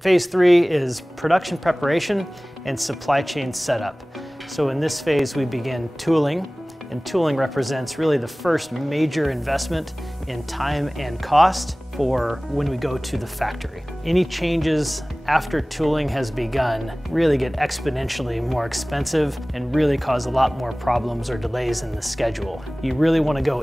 Phase three is production preparation and supply chain setup. So in this phase, we begin tooling, and tooling represents really the first major investment in time and cost for when we go to the factory. Any changes after tooling has begun really get exponentially more expensive and really cause a lot more problems or delays in the schedule. You really want to go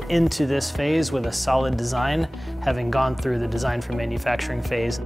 into this phase with a solid design, having gone through the design for manufacturing phase.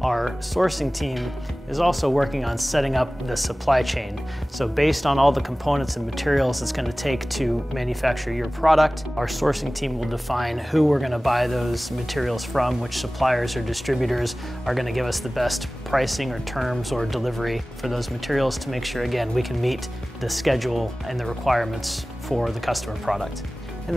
Our sourcing team is also working on setting up the supply chain. So based on all the components and materials it's going to take to manufacture your product, our sourcing team will define who we're going to buy those materials from, which suppliers or distributors are going to give us the best pricing or terms or delivery for those materials to make sure, again, we can meet the schedule and the requirements for the customer product. And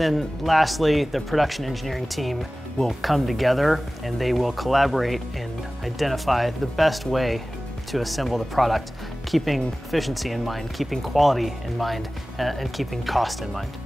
then lastly, the production engineering team will come together and they will collaborate and identify the best way to assemble the product, keeping efficiency in mind, keeping quality in mind, uh, and keeping cost in mind.